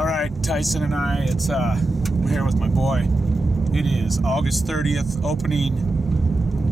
All right, Tyson and I, it's uh, I'm here with my boy. It is August 30th, opening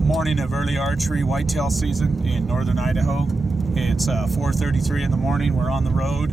morning of early archery whitetail season in northern Idaho. It's uh, 4:33 in the morning. We're on the road.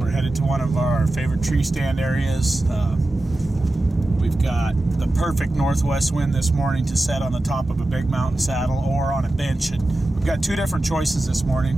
We're headed to one of our favorite tree stand areas. Uh, we've got the perfect northwest wind this morning to set on the top of a big mountain saddle or on a bench, and we've got two different choices this morning.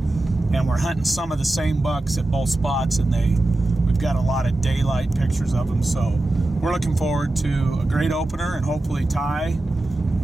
And we're hunting some of the same bucks at both spots, and they we've got a lot of daylight pictures of them. So we're looking forward to a great opener, and hopefully Ty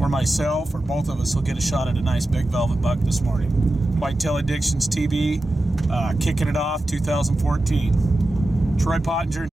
or myself or both of us will get a shot at a nice big velvet buck this morning. Whitetail Addictions TV, uh, kicking it off 2014. Troy Pottenger.